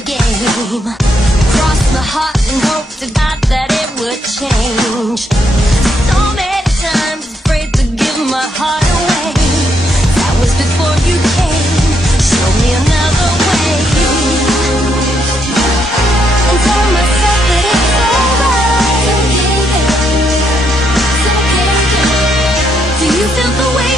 game. Crossed my heart and hoped to God that it would change.